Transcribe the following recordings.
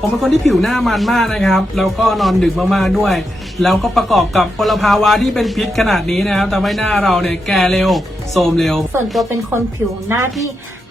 ผมเป็นคนที่ผิวหน้ามันมากนะครับ แล้วก็นอนดึกมากๆด้วย แล้วก็ประกอบกับพลภาวะที่เป็นพิษขนาดนี้นะครับทำให้หน้าเราเนี่ยแก่เร็วโทรมเร็ว ส่วนตัวเป็นคนผิวหน้าที่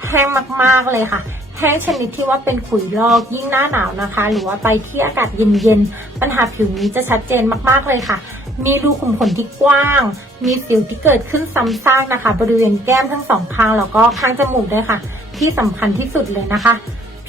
แห้งมากๆเลยค่ะ แห้งชนิดที่ว่าเป็นขุยลอกยิ่งหน้าหนาวนะคะ หรือว่าไปที่อากาศเย็นๆ ปัญหาผิวนี้จะชัดเจนมากๆเลยค่ะ มีรูขุมขนที่กว้าง มีสิวที่เกิดขึ้นซ้ำซากนะคะ บริเวณแก้มทั้งสองข้างแล้วก็ข้างจมูกด้วยค่ะ ที่สำคัญที่สุดเลยนะคะ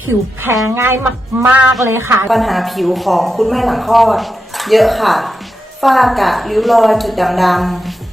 ผิวแพ้ง่ายมาก ๆ เลยค่ะ ปัญหาผิวของคุณแม่หลังคลอด เยอะค่ะ ฝ้ากระริ้วรอยจุดด่าง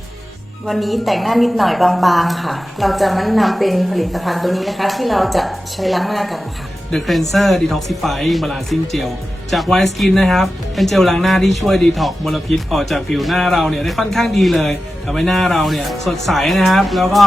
ๆวันนี้แต่งหน้านิดหน่อยบางๆ ค่ะ เราจะมาแนะนำเป็นผลิตภัณฑ์ตัวนี้นะคะ ที่เราจะใช้ล้างหน้ากันค่ะ The Cleanser Detoxifying Balancing Gel จาก White Skin นะครับ เป็นเจลล้างหน้าที่ช่วยดีท็อกมลพิษออกจากผิวหน้าเราเนี่ยได้ค่อนข้างดีเลยทำให้หน้าเราเนี่ยสดใสนะครับ แล้วก็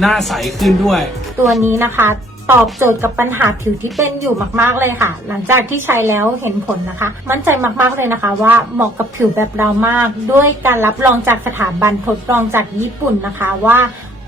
หน้าใสขึ้นด้วย ตัวนี้นะคะ ตอบโจทย์กับปัญหาผิวที่เป็นอยู่มากๆเลยค่ะ หลังจากที่ใช้แล้วเห็นผลนะคะ มั่นใจมากๆเลยนะคะ ว่าเหมาะกับผิวแบบเรามาก ด้วยการรับรองจากสถาบันทดลองจากญี่ปุ่นนะคะว่า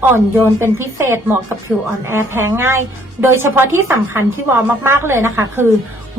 อ่อนโยนเป็นพิเศษเหมาะกับผิวอ่อนแอแพ้ง่าย โดยเฉพาะที่สำคัญที่ว้าวมากๆเลยนะคะ คือ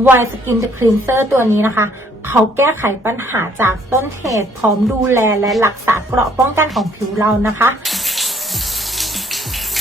White Skin The Cleanser ตัวนี้นะคะ เขาแก้ไขปัญหาจากต้นเหตุพร้อมดูแลและรักษาเกราะป้องกันของผิวเรานะคะ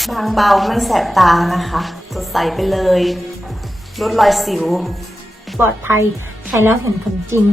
บางเบาไม่แสบตานะคะสดใสไปเลยลดรอยสิว ปลอดภัยใช้แล้วเห็นผลจริง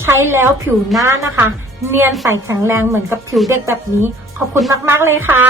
ใช้แล้วผิวหน้านะคะ เนียนใสแข็งแรงเหมือนกับผิวเด็กแบบนี้ ขอบคุณมาก ๆ เลยค่ะ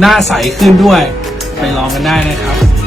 หน้าใสขึ้นด้วย ไปลองกันได้นะครับ